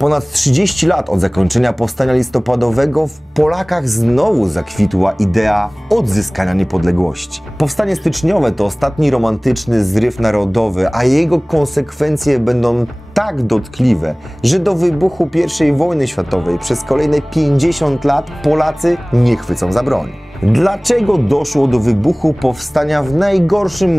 Ponad 30 lat od zakończenia powstania listopadowego w Polakach znowu zakwitła idea odzyskania niepodległości. Powstanie styczniowe to ostatni romantyczny zryw narodowy, a jego konsekwencje będą tak dotkliwe, że do wybuchu I wojny światowej przez kolejne 50 lat Polacy nie chwycą za broń. Dlaczego doszło do wybuchu powstania w najgorszym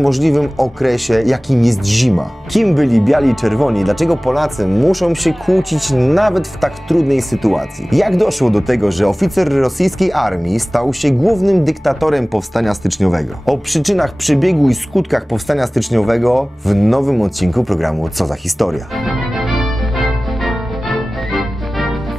możliwym okresie, jakim jest zima? Kim byli biali i czerwoni? Dlaczego Polacy muszą się kłócić nawet w tak trudnej sytuacji? Jak doszło do tego, że oficer rosyjskiej armii stał się głównym dyktatorem powstania styczniowego? O przyczynach przebiegu i skutkach powstania styczniowego w nowym odcinku programu Co za historia.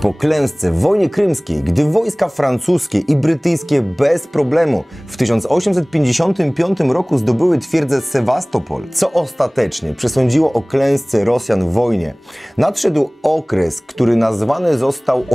Po klęsce w wojnie krymskiej, gdy wojska francuskie i brytyjskie bez problemu w 1855 roku zdobyły twierdzę Sewastopol, co ostatecznie przesądziło o klęsce Rosjan w wojnie, nadszedł okres, który nazwany został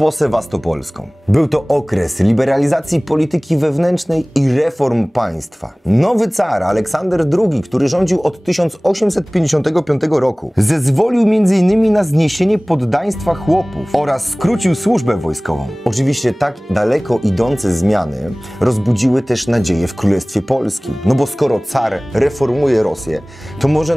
odwilżą posewastopolską. Był to okres liberalizacji polityki wewnętrznej i reform państwa. Nowy car Aleksander II, który rządził od 1855 roku, zezwolił m.in. na zniesienie poddaństwa chłopów oraz skrócił służbę wojskową. Oczywiście tak daleko idące zmiany rozbudziły też nadzieję w Królestwie Polskim. No bo skoro car reformuje Rosję, to może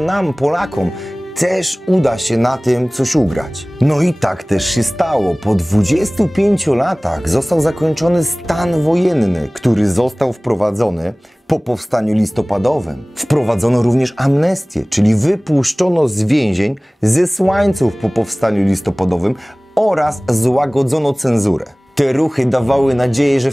nam, Polakom, też uda się na tym coś ugrać. No i tak też się stało. Po 25 latach został zakończony stan wojenny, który został wprowadzony po powstaniu listopadowym. Wprowadzono również amnestię, czyli wypuszczono z więzień zesłańców po powstaniu listopadowym oraz złagodzono cenzurę. Te ruchy dawały nadzieję, że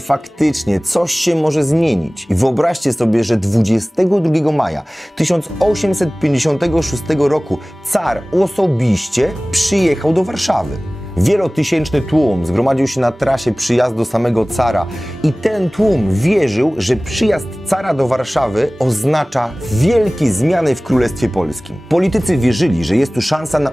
faktycznie coś się może zmienić. I wyobraźcie sobie, że 22 maja 1856 roku car osobiście przyjechał do Warszawy. Wielotysięczny tłum zgromadził się na trasie przyjazdu samego cara i ten tłum wierzył, że przyjazd cara do Warszawy oznacza wielkie zmiany w Królestwie Polskim. Politycy wierzyli, że jest tu szansa na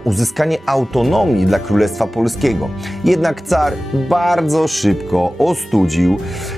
uzyskanie autonomii dla Królestwa Polskiego. Jednak car bardzo szybko ostudził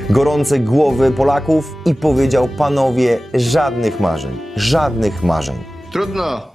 gorące głowy Polaków i powiedział: Panowie, żadnych marzeń, żadnych marzeń. Trudno.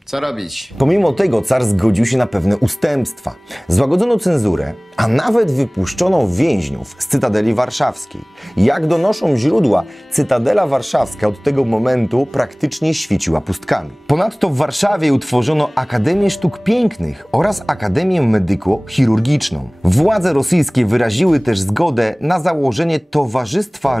Co robić? Pomimo tego car zgodził się na pewne ustępstwa. Złagodzono cenzurę, a nawet wypuszczono więźniów z Cytadeli Warszawskiej. Jak donoszą źródła, Cytadela Warszawska od tego momentu praktycznie świeciła pustkami. Ponadto w Warszawie utworzono Akademię Sztuk Pięknych oraz Akademię Medyko-Chirurgiczną. Władze rosyjskie wyraziły też zgodę na założenie Towarzystwa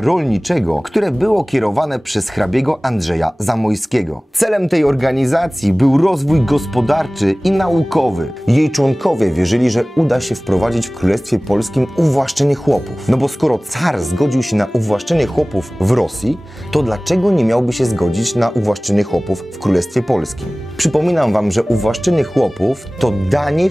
Rolniczego, które było kierowane przez hrabiego Andrzeja Zamojskiego. Celem tej organizacji był rozwój gospodarczy i naukowy. Jej członkowie wierzyli, że uda się wprowadzić w Królestwie Polskim uwłaszczenie chłopów. No bo skoro car zgodził się na uwłaszczenie chłopów w Rosji, to dlaczego nie miałby się zgodzić na uwłaszczenie chłopów w Królestwie Polskim? Przypominam wam, że uwłaszczenie chłopów to danie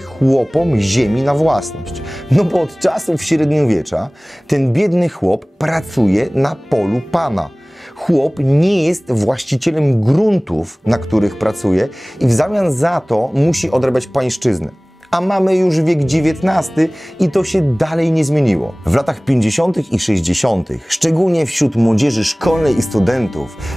chłopom ziemi na własność. No bo od czasów średniowiecza ten biedny chłop pracuje na polu pana chłop nie jest właścicielem gruntów, na których pracuje i w zamian za to musi odrabiać pańszczyznę. A mamy już wiek XIX i to się dalej nie zmieniło. W latach 50. i 60., szczególnie wśród młodzieży szkolnej i studentów,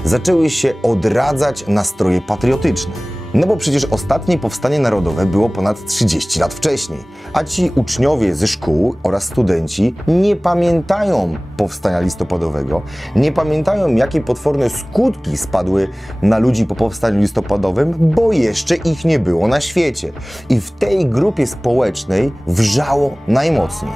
zaczęły się odradzać nastroje patriotyczne. No bo przecież ostatnie powstanie narodowe było ponad 30 lat wcześniej, a ci uczniowie ze szkół oraz studenci nie pamiętają powstania listopadowego, nie pamiętają jakie potworne skutki spadły na ludzi po powstaniu listopadowym, bo jeszcze ich nie było na świecie. I w tej grupie społecznej wrzało najmocniej.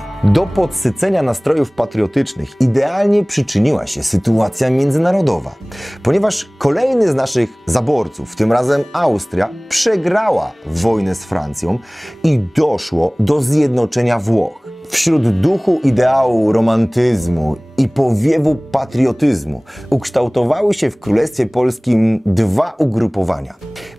Do podsycenia nastrojów patriotycznych idealnie przyczyniła się sytuacja międzynarodowa, ponieważ kolejny z naszych zaborców, tym razem Austria, przegrała wojnę z Francją i doszło do zjednoczenia Włoch. Wśród duchu ideału romantyzmu i powiewu patriotyzmu ukształtowały się w Królestwie Polskim dwa ugrupowania: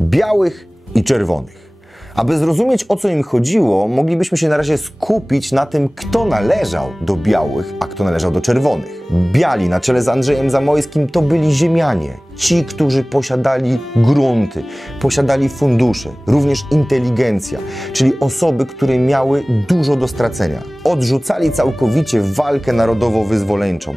białych i czerwonych. Aby zrozumieć o co im chodziło, moglibyśmy się na razie skupić na tym, kto należał do białych, a kto należał do czerwonych. Biali na czele z Andrzejem Zamojskim to byli ziemianie, ci, którzy posiadali grunty, posiadali fundusze, również inteligencja, czyli osoby, które miały dużo do stracenia. Odrzucali całkowicie walkę narodowo-wyzwoleńczą,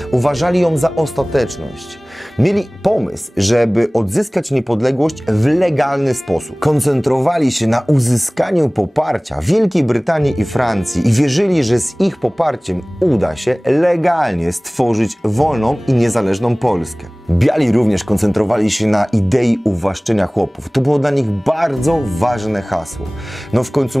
uważali ją za ostateczność. Mieli pomysł, żeby odzyskać niepodległość w legalny sposób. Koncentrowali się na uzyskaniu poparcia Wielkiej Brytanii i Francji i wierzyli, że z ich poparciem uda się legalnie stworzyć wolną i niezależną Polskę. Biali również koncentrowali się na idei uwłaszczenia chłopów. To było dla nich bardzo ważne hasło. No w końcu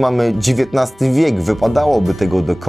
mamy XIX wiek, wypadałoby tego dokonać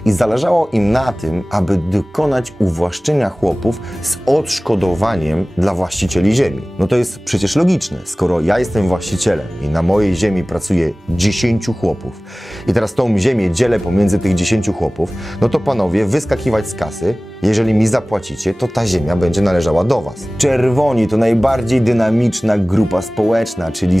i zależało im na tym, aby dokonać uwłaszczenia chłopów z odszkodowaniem dla właścicieli ziemi. No to jest przecież logiczne, skoro ja jestem właścicielem i na mojej ziemi pracuje 10 chłopów i teraz tą ziemię dzielę pomiędzy tych 10 chłopów, no to panowie wyskakiwać z kasy, jeżeli mi zapłacicie, to ta ziemia będzie należała do Was. Czerwoni to najbardziej dynamiczna grupa społeczna, czyli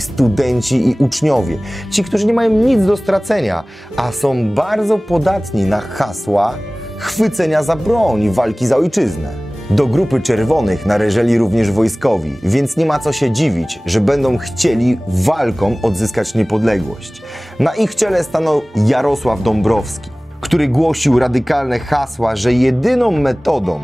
studenci i uczniowie. Ci, którzy nie mają nic do stracenia, a są bardzo podatni na hasła chwycenia za broń i walki za ojczyznę. Do grupy czerwonych należeli również wojskowi, więc nie ma co się dziwić, że będą chcieli walką odzyskać niepodległość. Na ich czele stanął Jarosław Dąbrowski który głosił radykalne hasła, że jedyną metodą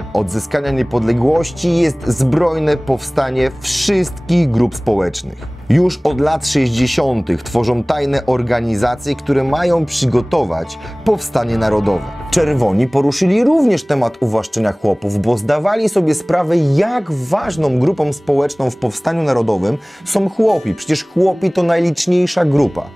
odzyskania niepodległości jest zbrojne powstanie wszystkich grup społecznych. Już od lat 60. tworzą tajne organizacje, które mają przygotować powstanie narodowe. Czerwoni poruszyli również temat uwłaszczenia chłopów, bo zdawali sobie sprawę, jak ważną grupą społeczną w powstaniu narodowym są chłopi. Przecież chłopi to najliczniejsza grupa.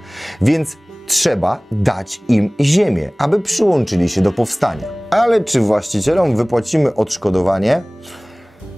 Więc trzeba dać im ziemię, aby przyłączyli się do powstania. Ale czy właścicielom wypłacimy odszkodowanie?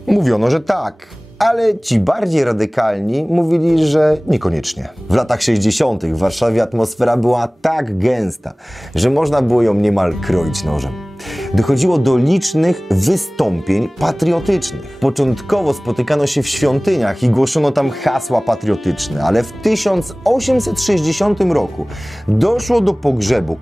Mówiono, że tak. Ale ci bardziej radykalni mówili, że niekoniecznie. W latach 60. w Warszawie atmosfera była tak gęsta, że można było ją niemal kroić nożem dochodziło do licznych wystąpień patriotycznych. Początkowo spotykano się w świątyniach i głoszono tam hasła patriotyczne, ale w 1860 roku doszło do pogrzebu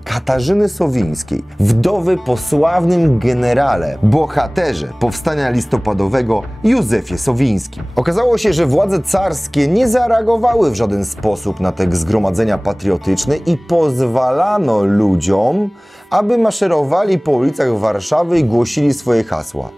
Katarzyny Sowińskiej, wdowy po sławnym generale, bohaterze powstania listopadowego Józefie Sowińskim. Okazało się, że władze carskie nie zareagowały w żaden sposób na te zgromadzenia patriotyczne i pozwalano ludziom aby maszerowali po ulicach Warszawy i głosili swoje hasła.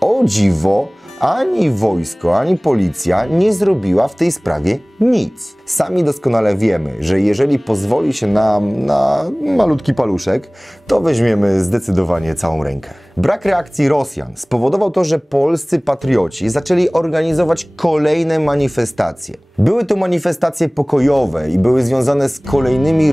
O dziwo, ani wojsko, ani policja nie zrobiła w tej sprawie nic. Sami doskonale wiemy, że jeżeli pozwoli się nam na malutki paluszek, to weźmiemy zdecydowanie całą rękę. Brak reakcji Rosjan spowodował to, że polscy patrioci zaczęli organizować kolejne manifestacje. Były to manifestacje pokojowe i były związane z kolejnymi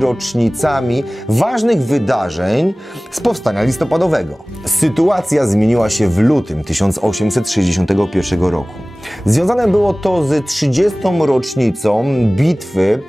rocznicami ważnych wydarzeń z powstania listopadowego. Sytuacja zmieniła się w lutym 1861 roku. Związane było to z 30. rocznicą bitwy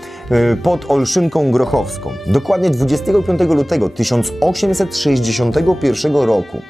y, pod Olszynką Grochowską. Dokładnie 25 lutego 1861 roku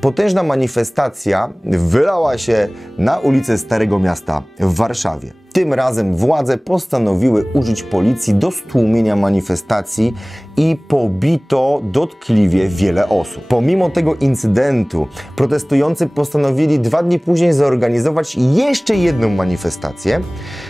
potężna manifestacja wylała się na ulicę Starego Miasta w Warszawie. Tym razem władze postanowiły użyć policji do stłumienia manifestacji i pobito dotkliwie wiele osób. Pomimo tego incydentu, protestujący postanowili dwa dni później zorganizować jeszcze jedną manifestację,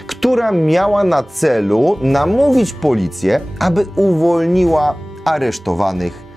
która miała na celu namówić policję, aby uwolniła aresztowanych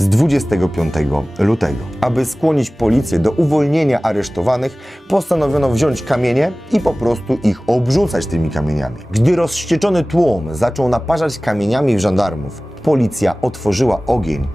z 25 lutego. Aby skłonić policję do uwolnienia aresztowanych, postanowiono wziąć kamienie i po prostu ich obrzucać tymi kamieniami. Gdy rozścieczony tłum zaczął naparzać kamieniami w żandarmów, policja otworzyła ogień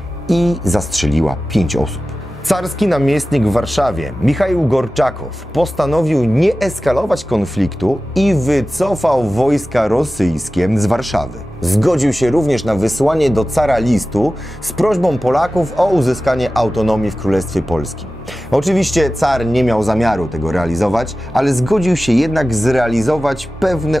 i zastrzeliła pięć osób. Carski namiestnik w Warszawie, Michał Gorczakow, postanowił nie eskalować konfliktu i wycofał wojska rosyjskie z Warszawy. Zgodził się również na wysłanie do cara listu z prośbą Polaków o uzyskanie autonomii w Królestwie Polskim. Oczywiście car nie miał zamiaru tego realizować, ale zgodził się jednak zrealizować pewne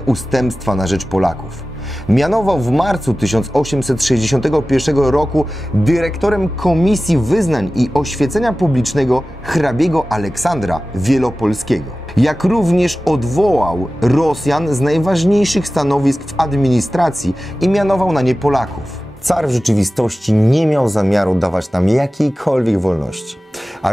ustępstwa na rzecz Polaków mianował w marcu 1861 roku dyrektorem Komisji Wyznań i Oświecenia Publicznego hrabiego Aleksandra Wielopolskiego. Jak również odwołał Rosjan z najważniejszych stanowisk w administracji i mianował na nie Polaków. Car w rzeczywistości nie miał zamiaru dawać nam jakiejkolwiek wolności. A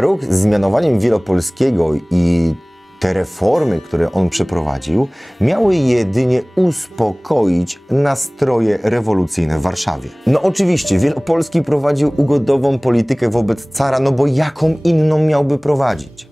ruch z mianowaniem Wielopolskiego i Te reformy, które on przeprowadził, miały jedynie uspokoić nastroje rewolucyjne w Warszawie. No oczywiście, Wielopolski prowadził ugodową politykę wobec cara, no bo jaką inną miałby prowadzić?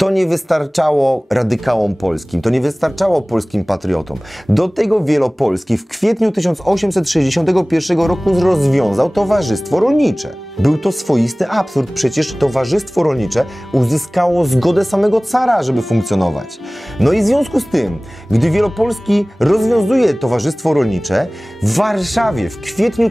To nie wystarczało radykałom polskim, to nie wystarczało polskim patriotom. Do tego Wielopolski w kwietniu 1861 roku rozwiązał Towarzystwo Rolnicze. Był to swoisty absurd, przecież Towarzystwo Rolnicze uzyskało zgodę samego cara, żeby funkcjonować. No i w związku z tym, gdy Wielopolski rozwiązuje Towarzystwo Rolnicze, w Warszawie w kwietniu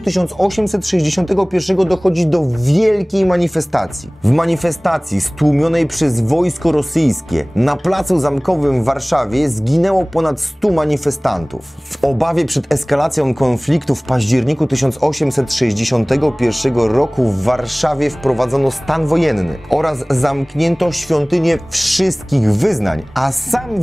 1861 dochodzi do wielkiej manifestacji. W manifestacji stłumionej przez wojsko rosyjskie na placu zamkowym w Warszawie zginęło ponad 100 manifestantów. W obawie przed eskalacją konfliktu w październiku 1861 roku w Warszawie wprowadzono stan wojenny oraz zamknięto świątynię wszystkich wyznań, a sam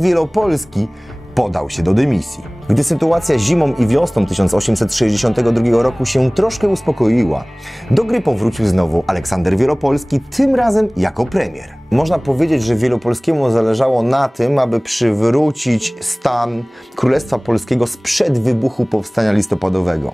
Wielopolski podał się do dymisji. Gdy sytuacja zimą i wiosną 1862 roku się troszkę uspokoiła, do gry powrócił znowu Aleksander Wielopolski, tym razem jako premier. Można powiedzieć, że Wielopolskiemu zależało na tym, aby przywrócić stan Królestwa Polskiego sprzed wybuchu Powstania Listopadowego.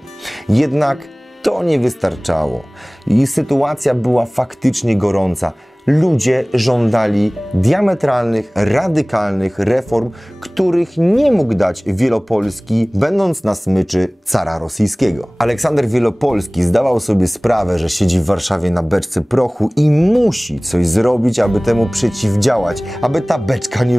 Jednak to nie wystarczało i sytuacja była faktycznie gorąca. Ludzie żądali diametralnych, radykalnych reform, których nie mógł dać Wielopolski, będąc na smyczy cara rosyjskiego. Aleksander Wielopolski zdawał sobie sprawę, że siedzi w Warszawie na beczce prochu i musi coś zrobić, aby temu przeciwdziałać, aby ta beczka nie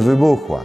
wybuchła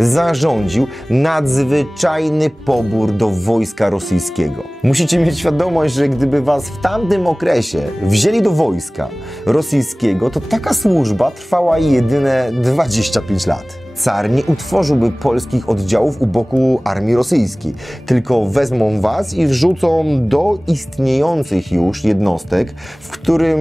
zarządził nadzwyczajny pobór do wojska rosyjskiego. Musicie mieć świadomość, że gdyby was w tamtym okresie wzięli do wojska rosyjskiego, to taka służba trwała jedyne 25 lat car nie utworzyłby polskich oddziałów u boku armii rosyjskiej, tylko wezmą was i wrzucą do istniejących już jednostek, w którym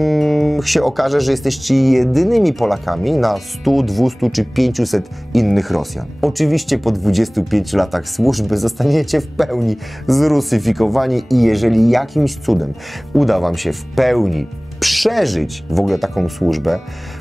się okaże, że jesteście jedynymi Polakami na 100, 200 czy 500 innych Rosjan. Oczywiście po 25 latach służby zostaniecie w pełni zrusyfikowani i jeżeli jakimś cudem uda wam się w pełni przeżyć w ogóle taką służbę,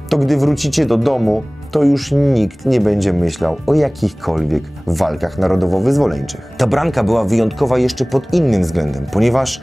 to gdy wrócicie do domu, to już nikt nie będzie myślał o jakichkolwiek walkach narodowo-wyzwoleńczych. Ta branka była wyjątkowa jeszcze pod innym względem, ponieważ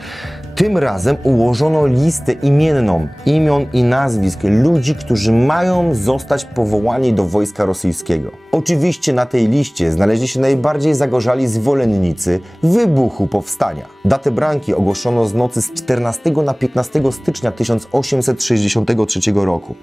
tym razem ułożono listę imienną imion i nazwisk ludzi, którzy mają zostać powołani do wojska rosyjskiego. Oczywiście na tej liście znaleźli się najbardziej zagorzali zwolennicy wybuchu powstania. Datę branki ogłoszono z nocy z 14 na 15 stycznia 1863 roku.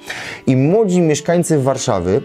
I młodzi mieszkańcy Warszawy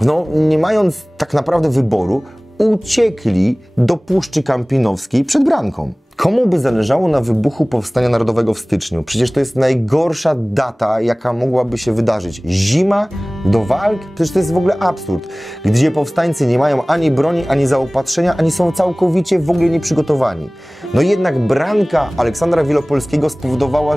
no, nie mając tak naprawdę wyboru, uciekli do Puszczy Kampinowskiej przed Branką. Komu by zależało na wybuchu Powstania Narodowego w styczniu? Przecież to jest najgorsza data, jaka mogłaby się wydarzyć. Zima do walk? Przecież to jest w ogóle absurd, gdzie powstańcy nie mają ani broni, ani zaopatrzenia, ani są całkowicie w ogóle nieprzygotowani. No jednak branka Aleksandra Wielopolskiego spowodowała,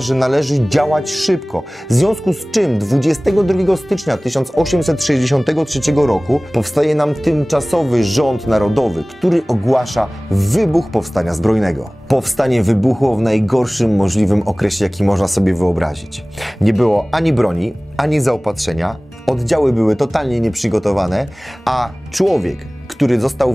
że należy działać szybko. W związku z czym 22 stycznia 1863 roku powstaje nam tymczasowy rząd narodowy, który ogłasza wybuch powstania zbrojnego. Powstanie wybuchło w najgorszym możliwym okresie, jaki można sobie wyobrazić. Nie było ani broni, ani zaopatrzenia, oddziały były totalnie nieprzygotowane, a człowiek, który został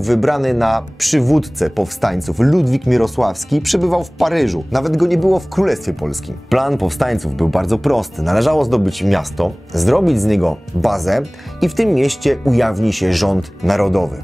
wybrany na przywódcę powstańców, Ludwik Mirosławski, przebywał w Paryżu. Nawet go nie było w Królestwie Polskim. Plan powstańców był bardzo prosty. Należało zdobyć miasto, zrobić z niego bazę i w tym mieście ujawni się rząd narodowy.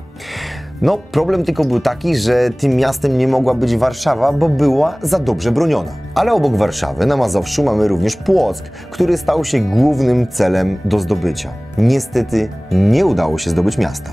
No, problem tylko był taki, że tym miastem nie mogła być Warszawa, bo była za dobrze broniona. Ale obok Warszawy na Mazowszu mamy również Płock, który stał się głównym celem do zdobycia. Niestety nie udało się zdobyć miasta.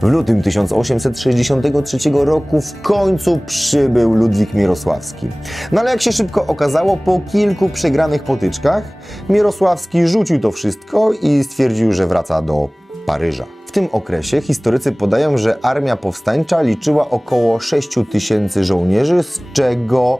W lutym 1863 roku w końcu przybył Ludwik Mirosławski. No ale jak się szybko okazało, po kilku przegranych potyczkach, Mirosławski rzucił to wszystko i stwierdził, że wraca do Paryża. W tym okresie historycy podają, że armia powstańcza liczyła około 6 tysięcy żołnierzy, z czego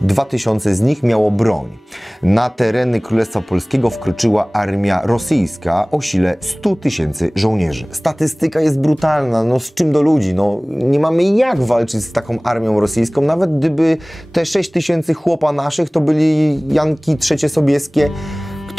2000 z nich miało broń. Na tereny Królestwa Polskiego wkroczyła armia rosyjska o sile 100 tysięcy żołnierzy. Statystyka jest brutalna, no z czym do ludzi? No, nie mamy jak walczyć z taką armią rosyjską, nawet gdyby te 6 tysięcy chłopa naszych to byli Janki III Sobieskie,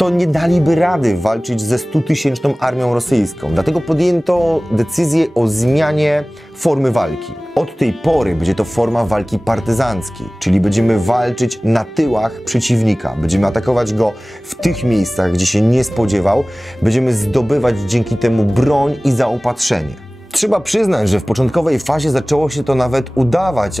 to nie daliby rady walczyć ze 100-tysięczną armią rosyjską. Dlatego podjęto decyzję o zmianie formy walki. Od tej pory będzie to forma walki partyzanckiej, czyli będziemy walczyć na tyłach przeciwnika, będziemy atakować go w tych miejscach, gdzie się nie spodziewał, będziemy zdobywać dzięki temu broń i zaopatrzenie. Trzeba przyznać, że w początkowej fazie zaczęło się to nawet udawać,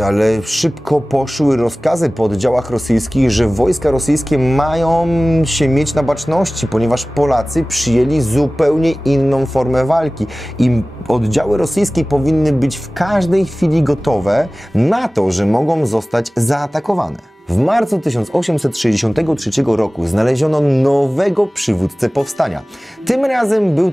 ale szybko poszły rozkazy po oddziałach rosyjskich, że wojska rosyjskie mają się mieć na baczności, ponieważ Polacy przyjęli zupełnie inną formę walki i oddziały rosyjskie powinny być w każdej chwili gotowe na to, że mogą zostać zaatakowane. W marcu 1863 roku znaleziono nowego przywódcę powstania. Tym razem był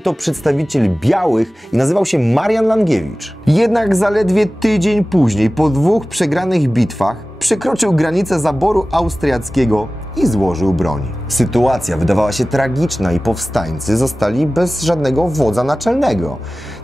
to przedstawiciel białych i nazywał się Marian Langiewicz. Jednak zaledwie tydzień później, po dwóch przegranych bitwach, przekroczył granicę zaboru austriackiego i złożył broń. Sytuacja wydawała się tragiczna i powstańcy zostali bez żadnego wodza naczelnego.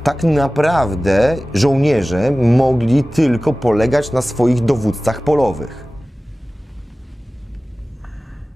Tak naprawdę żołnierze mogli tylko polegać na swoich dowódcach polowych.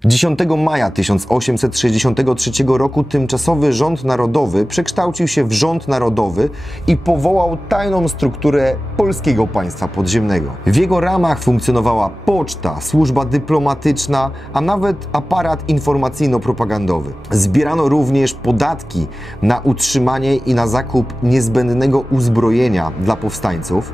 10 maja 1863 roku tymczasowy rząd narodowy przekształcił się w rząd narodowy i powołał tajną strukturę polskiego państwa podziemnego. W jego ramach funkcjonowała poczta, służba dyplomatyczna, a nawet aparat informacyjno-propagandowy. Zbierano również podatki na utrzymanie i na zakup niezbędnego uzbrojenia dla powstańców.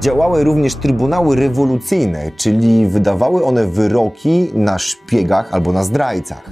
Działały również trybunały rewolucyjne, czyli wydawały one wyroki na szpiegach albo na zdrajcach.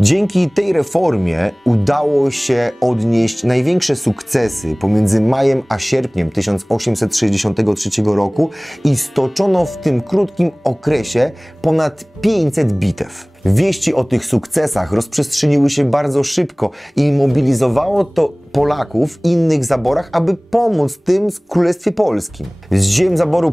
Dzięki tej reformie udało się odnieść największe sukcesy pomiędzy majem a sierpniem 1863 roku i stoczono w tym krótkim okresie ponad 500 bitew. Wieści o tych sukcesach rozprzestrzeniły się bardzo szybko i mobilizowało to Polaków w innych zaborach, aby pomóc tym z Królestwie Polskim. Z ziem zaboru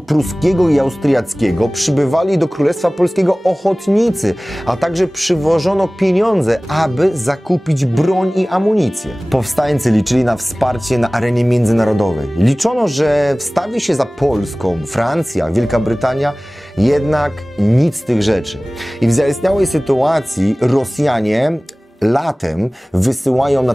pruskiego i austriackiego przybywali do Królestwa Polskiego ochotnicy, a także przywożono pieniądze, aby zakupić broń i amunicję. Powstańcy liczyli na wsparcie na arenie międzynarodowej. Liczono, że wstawi się za Polską Francja, Wielka Brytania, jednak nic z tych rzeczy. I w zaistniałej sytuacji Rosjanie latem wysyłają na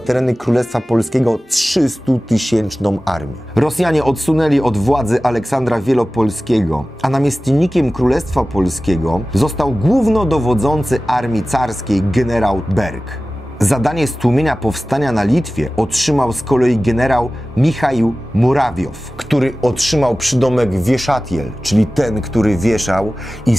tereny Królestwa Polskiego 300-tysięczną armię. Rosjanie odsunęli od władzy Aleksandra Wielopolskiego, a namiestnikiem Królestwa Polskiego został głównodowodzący armii carskiej generał Berg. Zadanie stłumienia powstania na Litwie otrzymał z kolei generał Michał Murawiow, który otrzymał przydomek Wieszatiel, czyli ten, który wieszał i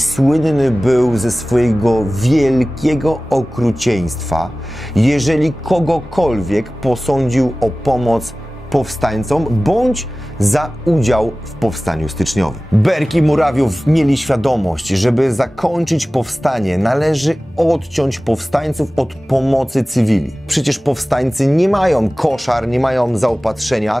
słynny był ze swojego wielkiego okrucieństwa, jeżeli kogokolwiek posądził o pomoc powstańcom bądź za udział w powstaniu styczniowym. Berk i Murawiów mieli świadomość, żeby zakończyć powstanie, należy odciąć powstańców od pomocy cywili. Przecież powstańcy nie mają koszar, nie mają zaopatrzenia,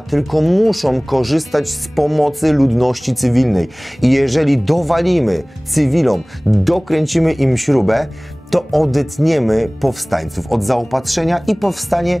tylko muszą korzystać z pomocy ludności cywilnej. I jeżeli dowalimy cywilom, dokręcimy im śrubę, to odetniemy powstańców od zaopatrzenia i powstanie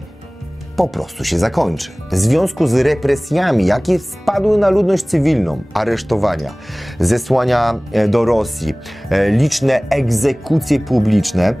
po prostu się zakończy. W związku z represjami, jakie spadły na ludność cywilną, aresztowania, zesłania e, do Rosji, e, liczne egzekucje publiczne,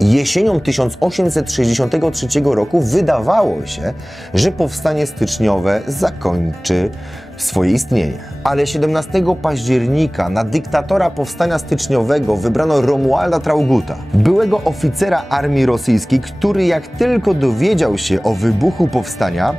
Jesienią 1863 roku wydawało się, że powstanie styczniowe zakończy swoje istnienie. Ale 17 października na dyktatora powstania styczniowego wybrano Romualda Trauguta, byłego oficera armii rosyjskiej, który jak tylko dowiedział się o wybuchu powstania,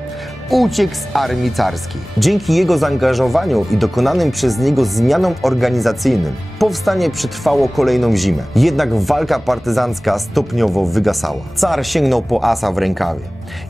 uciekł z armii carskiej. Dzięki jego zaangażowaniu i dokonanym przez niego zmianom organizacyjnym, powstanie przetrwało kolejną zimę. Jednak walka partyzancka stopniowo wygasała. Car sięgnął po asa w rękawie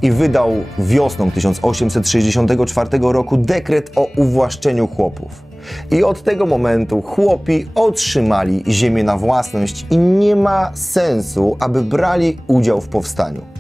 i wydał wiosną 1864 roku dekret o uwłaszczeniu chłopów. I od tego momentu chłopi otrzymali ziemię na własność i nie ma sensu, aby brali udział w powstaniu.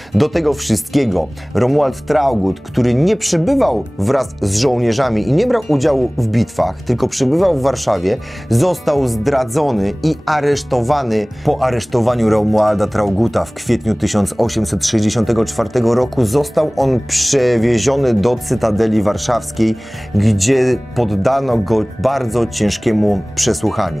Do tego wszystkiego Romuald Traugott, który nie przybywał wraz z żołnierzami i nie brał udziału w bitwach, tylko przybywał w Warszawie, został zdradzony i aresztowany. Po aresztowaniu Romualda Traugutta w kwietniu 1864 roku został on przewieziony do Cytadeli Warszawskiej, gdzie poddano go bardzo ciężkiemu przesłuchaniu.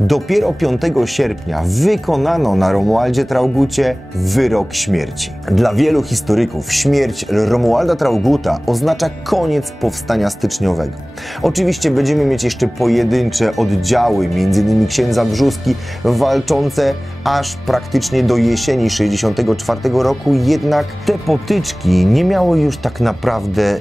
Dopiero 5 sierpnia wykonano na Romualdzie Traugutcie wyrok śmierci. Dla wielu historyków śmierć Romualda Traugutta oznacza koniec powstania styczniowego. Oczywiście będziemy mieć jeszcze pojedyncze oddziały, m.in. księdza Brzuski, walczące aż praktycznie do jesieni 64 roku, jednak te potyczki nie miały już tak naprawdę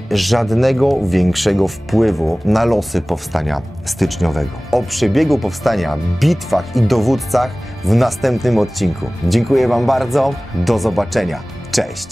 żadnego większego wpływu na losy powstania styczniowego. O przebiegu powstania, bitwach i dowódcach w następnym odcinku. Dziękuję Wam bardzo, do zobaczenia. Cześć!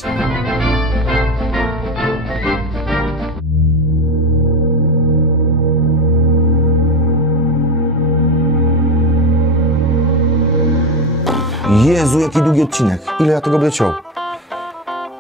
Jezu, jaki długi odcinek. Ile ja tego będę ciął?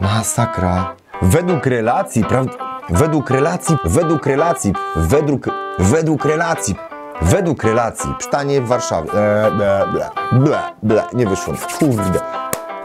Masakra. Według relacji, prawda? Według relacji, według relacji, według, według relacji, według relacji, psztanie w Warszawie. E, ble, ble, ble, ble, nie wyszło. Kurde.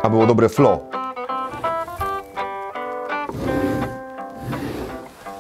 A było dobre flow.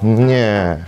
Nie.